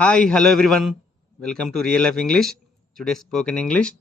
Hi hello everyone welcome to real life English today spoken English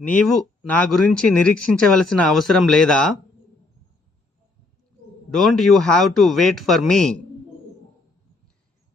నీవు నా గురించి నిరీక్షించవలసిన అవసరం లేదా? Don't you have to wait for me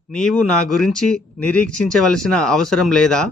నీవు నా గురించి నిరీక్షించవలసిన అవసరం లేదా?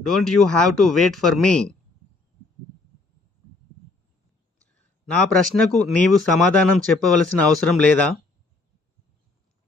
Don't you have to wait for me నా ప్రశ్నకు నీవు సమాధానం చెప్పవలసిన అవసరం లేదా?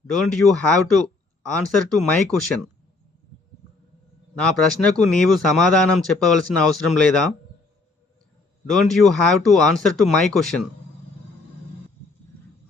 Don't you have to answer to my question. నా ప్రశ్నకు నీవు సమాధానం చెప్పవలసిన అవసరం లేదా? Don't you have to answer to my question.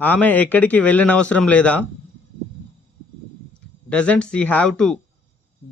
ఆమె ఎక్కడికి వెళ్ళనవసరం లేదా? Doesn't she have to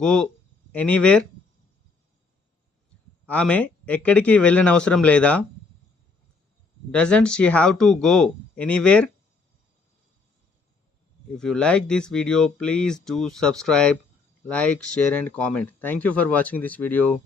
go anywhere? ఆమె ఎక్కడికి వెళ్ళనవసరం లేదా? Doesn't she have to go anywhere? If you like this video, please do subscribe, like, share and comment. Thank you for watching this video.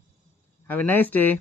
Have a nice day.